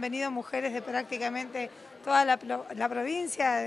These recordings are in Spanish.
Han venido mujeres de prácticamente toda la, provincia,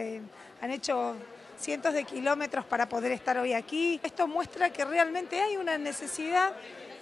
han hecho cientos de kilómetros para poder estar hoy aquí. Esto muestra que realmente hay una necesidad,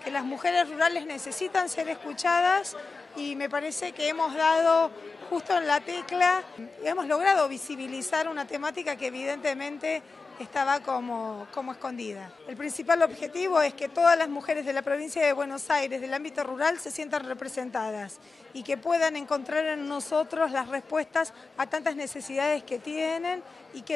que las mujeres rurales necesitan ser escuchadas y me parece que hemos dado justo en la tecla, hemos logrado visibilizar una temática que evidentemente estaba como, como escondida. El principal objetivo es que todas las mujeres de la provincia de Buenos Aires, del ámbito rural, se sientan representadas y que puedan encontrar en nosotros las respuestas a tantas necesidades que tienen y que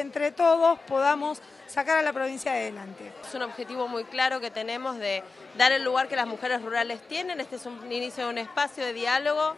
entre todos podamos sacar a la provincia adelante. Es un objetivo muy claro que tenemos de dar el lugar que las mujeres rurales tienen. Este es un inicio de un espacio de diálogo,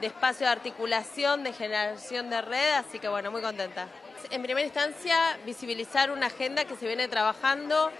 de espacio de articulación, de generación de red, así que bueno, muy contenta en primera instancia, visibilizar una agenda que se viene trabajando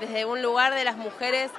desde un lugar de las mujeres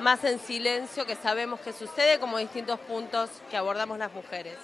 más en silencio que sabemos que sucede, como distintos puntos que abordamos las mujeres.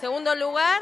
Segundo lugar,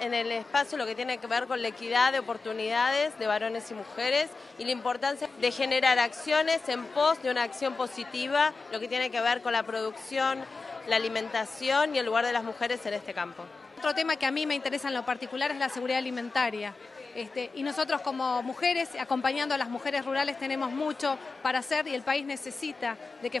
en el espacio lo que tiene que ver con la equidad de oportunidades de varones y mujeres y la importancia de generar acciones en pos de una acción positiva, lo que tiene que ver con la producción, la alimentación y el lugar de las mujeres en este campo. Otro tema que a mí me interesa en lo particular es la seguridad alimentaria. Este, y nosotros como mujeres, acompañando a las mujeres rurales, tenemos mucho para hacer y el país necesita de que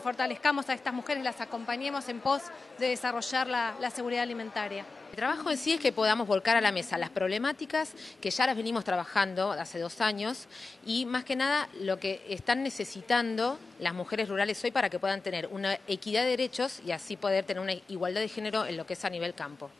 fortalezcamos a estas mujeres, las acompañemos en pos de desarrollar la, la seguridad alimentaria. El trabajo en sí es que podamos volcar a la mesa las problemáticas que ya las venimos trabajando hace dos años y más que nada lo que están necesitando las mujeres rurales hoy para que puedan tener una equidad de derechos y así poder tener una igualdad de género en lo que es a nivel campo.